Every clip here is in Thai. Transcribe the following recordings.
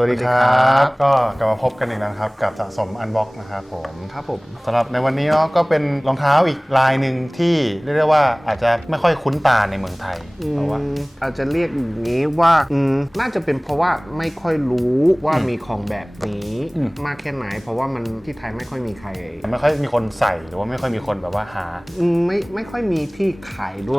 วัสดีคสวัสดีครัรับบก็กลับมาพบกันอีกแล้วนะครับกับสะสมอันบ็อกนะครับผมครับผมสำหรับในวันนี้เนาะก็เป็นรองเท้าอีกลายหนึ่งที่เรียกได้ว่าอาจจะไม่ค่อยคุ้นตาในเมืองไทยเพราะว่าอืมอาจจะเรียกอย่างนี้ว่าอืมน่าจะเป็นเพราะว่าไม่ค่อยรู้ว่ามีของแบบนี้อืมมากแค่ไหน เพราะว่ามันที่ไทยไม่ค่อยมีใครไม่ค่อยมีคนใส่หรือว่าไม่ค่อยมีคนแบบว่าหา อืมไม่ไม่ค่อยมีที่ขายด้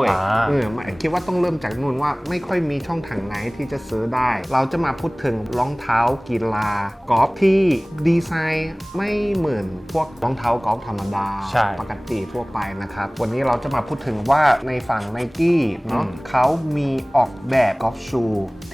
วยอ่า เออไม่คิดว่าต้องเริ่มจากนู่นว่าไม่ค่อยมีช่องทางไหนที่จะซื้อได้ เราจะมาพูดถึงรองเท้ากีฬากอล์ฟที่ดีไซน์ไม่เหมือนพวกรองเท้ากอล์ฟธรรมดาใช่ปกติทั่วไปนะครับ วันนี้เราจะมาพูดถึงว่าในฝั่งไนกี้เนาะอืมเขามีออกแบบกอล์ฟชู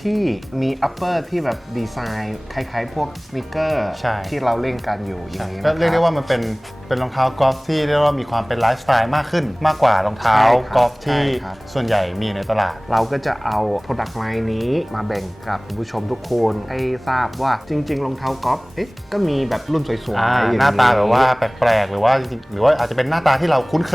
ที่มีอัปเปอร์ที่แบบดีไซน์คล้ายๆ พวกสนิเกอร์ใช่ ที่เราเล่นกันอยู่อย่างนี้นะคก็บ เรียกได้ว่ามันเป็นเป็นรองเท้ากอล์ฟที่เรียกว่ามีความเป็นไลฟ์สไตล์มากขึ้น มากกว่ารองเท้าใช่ครับกอล์ฟที่ใช่ครับ ส่วนใหญ่มีอยู่ในตลาด เราก็จะเอา Product Line นี้มาแบ่งกับคุณผู้ชมทุกคนให้ทราบว่าจริง ๆ รองเท้ากอล์ฟเอ๊ะก็มีแบบรุ่นสวยๆอ่าอย่งหน้าตาแบบว่าแปลกๆ หรือว่าจริงๆหรือว่าอาจจะเป็นหน้าตาที่เราคุ้นเค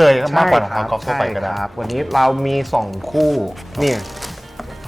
ยมากกว่ารองเท้ากอล์ฟทั่วไปก็ได้ ใช่ครับวันนี้เรามี 2 คู่เนี่ย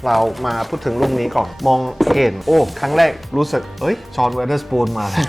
เรามาพูดถึงรุ่นนี้ก่อน มองเห็นโอ้ ครั้งแรกรู้สึก เอ้ย ชอนเวเดอร์สปูนมาแล้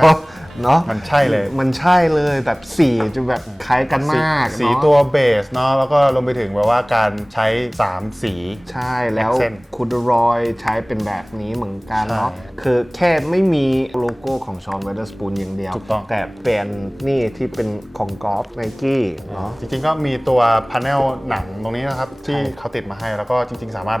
ว เนาะมันใช่เลย มันใช่เลยแบบสีจะแบบคล้ายกันมากสีเนอะตัวเบสเนาะแล้วก็รวมไปถึงแบบว่าการใช้ 3 สี ใช่แล้ว Accent คูดรอยใช้เป็นแบบนี้เหมือนกันเนาะใช่คือแค่ไม่มีโลโก้ของชอนเวเดอร์สปูนอย่างเดียว ถูกต้อง แต่เป็นนี่ที่เป็นของกอล์ฟไนกี้เนาะ จริงๆก็มีตัวพาเนลหนังตรงนี้นะครับ ที่ใช่เขาติดมาให้แล้วก็จริง ๆ สามารถ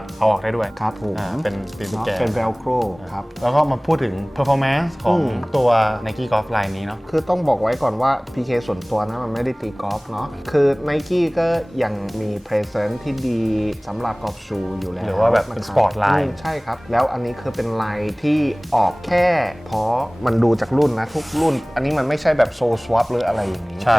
เอาออกได้ด้วยครับผม อ่าเป็นตีนตุ๊กเนาะแก เป็นเวลโครครับ แล้วก็มาพูดถึง performance ของอืม ตัว Nike Golf Line นี้เนาะ คือต้องบอกไว้ก่อนว่า PK ส่วนตัวนะมันไม่ได้ตีกอล์ฟเนาะ คือ n i กี้ก็ยังมีเพรสเซนต์ที่ดีสำหรับกอล์ฟชูอยู่แล้วหรือว่าแบบเป็นะค sport line อืมใช่ครับ แล้วอันนี้คือเป็นไลน์ที่ออกแค่ เพราะมันดูจากรุ่นนะทุกรุ่น อันนี้มันไม่ใช่แบบโซสว a p หรืออะไรอย่างนี้ใช่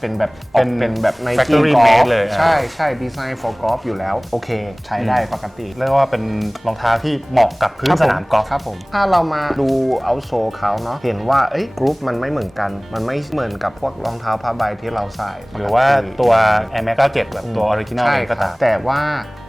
เป็นแบบเป็นเป็นแบบ n i กี้กอล์ฟเลยใช่ใช่ดีไซน์ for golf อยู่แล้ว โอเค ใช้ได้ปกติเรียกว่าเป็นรองเท้าที่เหมาะกับพื้นสนามกอล์ฟครับผมถ้าเรามาดูเอาโซเขาเนาะเห็นว่าเอ้ยกรุ๊ปมันไม่เหมือนกัน มันไม่เหมือนกับพวกรองเท้าผ้าใบที่เราใส่หรือว่าตัว Air Max 97แบบตัวออริจินอลใช่เองคก็รับตามแต่ว่า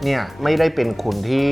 เนี่ยไม่ได้เป็นคุณที่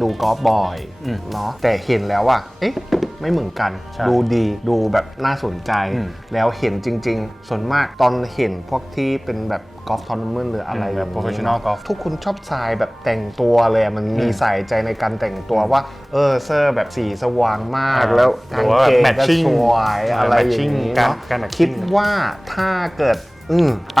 ดูกอล์ฟบ่อยอืมเนาะแต่เห็นแล้วอะเอ๊ะไม่เหมือนกัน ใช่ดูดีดูแบบน่าสนใจ อืม แล้วเห็นจริง ๆ ส่วนมากตอนเห็นพวกที่เป็นแบบกอล์ฟทัวร์นาเมนต์หรืออะไรอืมแบบอย่างนี้ professional นะ golf ทุกคนชอบใส่แบบแต่งตัวเลยอะมันมีอืมใส่ใจในการแต่งตัวว่า เออเสื้อแบบสีสว่างมากอ่าแล้วหรือว่าแบบกางเกงก็ matching สวยอะไรอย่าง matching นี้การเนาะการ matching คิดว่าถ้าเกิดอืมเ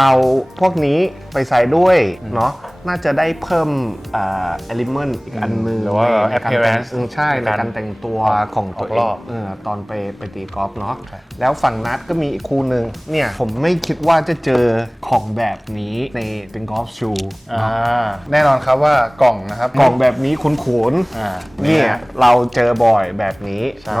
อาพวกนี้ไปใส่ด้วยเนาะ น่าจะได้เพิ่มอ่า element อีกอันหนึงหรือว่าในการแต่ง appearance อืมใช่ในการแต่งตัวของตัวเอออกรงอบเออตอนไปไปตีกอล์ฟเนาะใช่แล้วฝั่งนัดก็มีอีกคู่หนึ่งเนี่ยผมไม่คิดว่าจะเจอของแบบนี้ในเป็นกอล์ฟชูอ่าแน่นอนครับว่ากล่องนะครับกล่องแบบนี้คุ้นอ่าๆเนี่ยเราเจอบ่อยแบบนี้ใช่เ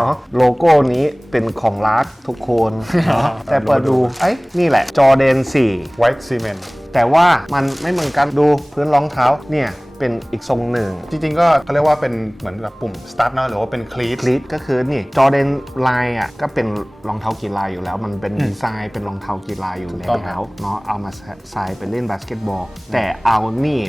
นาะโลโก้นี้เป็นของรักทุกคนเนาะแต่เปิดดูไอ้ยนี่แหละจอเดน4 White Cement แต่ว่ามันไม่เหมือนกันดูพื้นรองเท้าเนี่ย เป็นอีกทรงหนึ่งจริงๆ ก็เขาเรียกว่าเป็นเหมือนแบบปุ่ม start เนอะหรือว่าเป็นคลีตคลิปก็คือนี่จอเดนไลน์อะก็เป็นรองเท้ากีฬาอยู่แล้ว มันเป็นดีไซน์เป็นรองเท้ากีฬาอยู่ถูแล้กต้องครับวเนาะเอามาใส่ไปเล่นบาสเกตบอล แต่เอานี่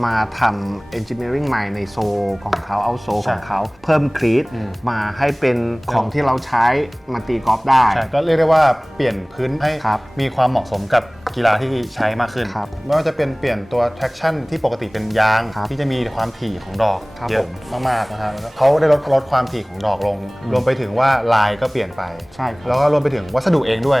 มาทำ engineering ใหม่ในโซของเขาเอาโซของเขาเพิ่มคลีตมาให้เป็นของที่เราใช้มาตีกอล์ฟได้ ใช่ก็เรียกได้ว่าเปลี่ยนพื้นให้ครับมีความเหมาะสมกับกีฬาที่ใช้มากขึ้น ครับไม่ว่าจะเป็นเปลี่ยนตัว traction ที่ปกติเป็นยาง ครับ ที่จะมีความถี่ของดอกครับเยอะผมมากๆนะฮะแล้วเขาได้ลดลดความถี่ของดอกลง รวมไปถึงว่าลายก็เปลี่ยนไป ใช่ครับ แล้วก็รวมไปถึงวัสดุเองด้วย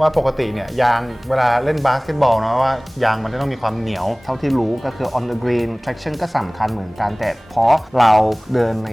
ว่าปกติเนี่ยยางเวลาเล่นบาสเกตบอลเนาะว่ายางมันจะต้องมีความเหนียว เท่าที่รู้ก็คือ on the green traction ก็สำคัญเหมือนกัน แต่เพราะเราเดินใน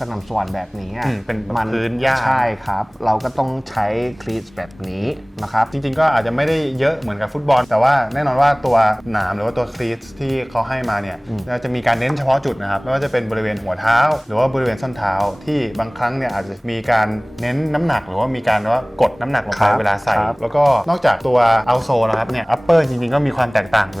สนามสวนแบบนี้อะอืมเป็นมัพื้นหญ้า ใช่ครับ เราก็ต้องใช้คลีตแบบนี้นะครับ จริงๆ ก็อาจจะไม่ได้เยอะเหมือนกับฟุตบอล แต่ว่าแน่นอนว่าตัวหนามหรือว่าตัวคลีตที่เขาให้มาเนี่ยจะมีการเน้นเฉพาะจุดนะครับ ไม่ว่าจะเป็นบริเวณหัวเท้า หรือว่าบริเวณส้นเท้าที่บางครั้งเนี่ยอาจจะมีการเน้นน้ำหนัก หรือว่ามีการว่ากดน้ำหนักลงคไปรับเวลาใส่ครับแล้วก็นอกจากตัวเอาโซนะครับเนี่ยอัปเปอร์จริงๆก็มีความแตกต่างอยู่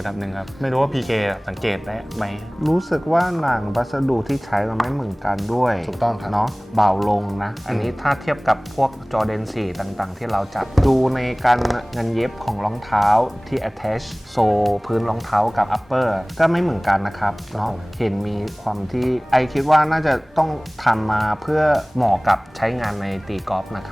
ระดับหนึ่งครับไม่รู้ว่า PK สังเกตได้ไหมรู้สึกว่าหนังวัสดุที่ใช้มันไม่เหมือนกันด้วยถูกต้องครับเนาะเบาลงนะ อันนี้ถ้าเทียบกับพวกจอเดนสีต่างๆ ที่เราจับดูในการเงินเย็บของรองเท้าที่ attach โซพื้นรองเท้ากับ upper ก็ไม่เหมือนกันนะครับเนาะเห็นมีความที่ไอคิดว่าน่าจะต้องทำมาเพื่อเหมาะกับใช้งานในตีกอล์ฟนะค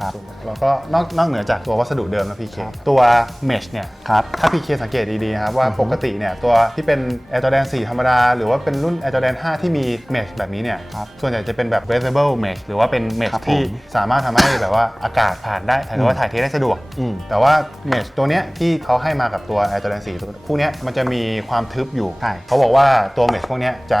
รับ แล้วก็นอกนอกเหนือจากตัววัสดุเดิมนะพีเคตัวเมชเนี่ย ครับ ถ้าพีเคสังเกตดีๆนะครับว่าปกติเนี่ยตัวที่เป็น Air Jordan 4 ธรรมดา หรือว่าเป็นรุ่น Air Jordan 5 ที่มีเมชแบบนี้เนี่ยครับส่วนใหญ่จะเป็นแบบ breathable mesh หรือว่าเป็นเมชครับผมที่สามารถทำให้แบบว่าอากาศผ่านได้หรือว่าถ่ายเทได้สะดวก อืม แต่ว่าเมชตัวเนี้ยที่เขาให้มากับตัว Air Jordan 4ตัวคู่เนี้ยมันจะมีความทึบอยู่ ใช่ เขาบอกว่าตัวเมชพวกเนี้ยจะ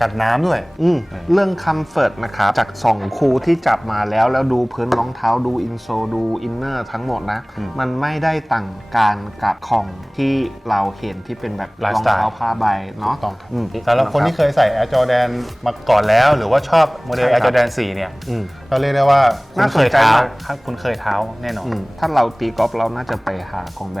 กันน้ำด้วย อืมเรื่องคัมเฟิร์ตนะครับ จาก 2 คูที่จับมาแล้ว แล้วดูพื้นรองเท้าดูอินโซดูอินเนอร์ทั้งหมดนะ อืมมันไม่ได้ต่างกันกับของที่เราเห็นที่เป็นแบบไลฟ์รองสไตล์เท้าผ้าใบเนาะต้องครับอืมสำหรับคนที่เคยใส่ Air Jordan มาก่อนแล้ว หรือว่าชอบโมเดล ใช่ครับ Air Jordan 4 เนี่ย อืม ก็เรียกได้ว่าคุณน่าเคสนยใจเท้ามากคุณเคยเท้าแน่นอน อืมถ้าเราตีกอล์ฟเราน่าจะไปหาของแบ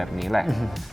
บนี้แหละ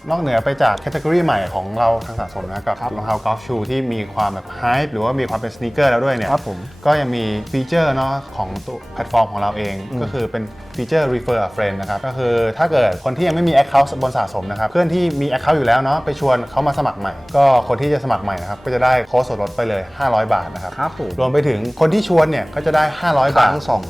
นอกเหนือไปจากแคตตากรีใหม่ของเราทางสะสมนะกับครับรองเท้ากอล์ฟชูที่มีความแบบไฮป์หรือว่ามีความเป็นสน e เกอร์แล้วด้วยเนี่ยครับผมก็ยังมีฟีเจอร์เนาะของตัวแพลตฟอร์มของเราเอง ก็คือเป็นฟีเจอร์ refer a friend นะครับก็คือถ้าเกิดคนที่ยังไม่มี account บนสะสมนะครับเพื่อนที่มี account อยู่แล้วเนาะไปชวนเขามาสมัครใหม่ ก็คนที่จะสมัครใหม่นะครับก็จะได้โค้ดส่วนลดไปเลย 500 บาทนะครับครับผมรวมไปถึงคนที่ชวนเนี่ยก็จะได้ 500 บาททั้งสอง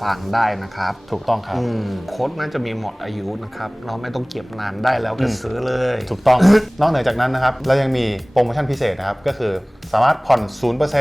ฝั่งได้นะครับถูกต้องครับอืมโค้ดน่าจะมีหมดอายุนะครับเราไม่ต้องเก็บนานได้แล้วก็ซื้อเลย ถูกต้อง นอกเหนือจากนั้นนะครับเรายังมีโปรโมชั่นพิเศษนะครับก็คือสามารถผ่อน0%ศูนย์เปอร์เซ็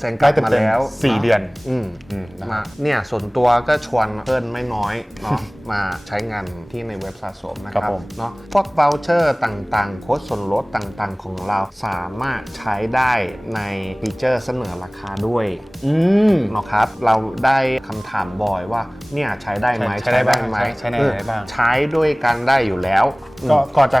นต์กได้ลับเต็มมาๆแล้วสี่เดือนอืมอืมนะคมารับเนี่ยส่วนตัวก็ชวนเพื่อนไม่น้อยเนาะมาใช้งานที่ในเว็บสะสมนะคครัรับบผมเนาะพวก v o u เชอร์ต่างๆ โค้ดส่วนลดต่างๆ ของเราสามารถใช้ได้ในฟีเจอร์เสนอราคาด้วยอืมเนาะครับเราได้คำถามบ่อยว่าเนี่ยใช้ได้ไหมใช้ได้บ้างไหมใช้ใช้ในเออไหนบ้างใช้ด้วยกันได้อยู่แล้วอืมก็ก่อนจาก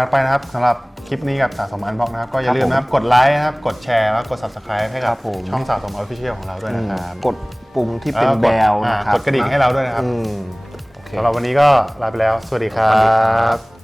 กันไปนะครับสำหรับคลิปนี้กับสะสมอันบ็อกนะครับก็อย่าลืมนะครับกดไลค์นะครับกดแชร์แล้วกด subscribe ให้กัครับบผม ช่องสะสมออฟฟิเชียลของเราด้วยนะครับกดปุ่มที่เป็นแล้วแบกดลอ่านะครับกดกระดิ่งให้เราด้วยนะครับอืมโอเค สำหรับวันนี้ก็ลาไปแล้ว สวัสดีครัสวัสดีครับบ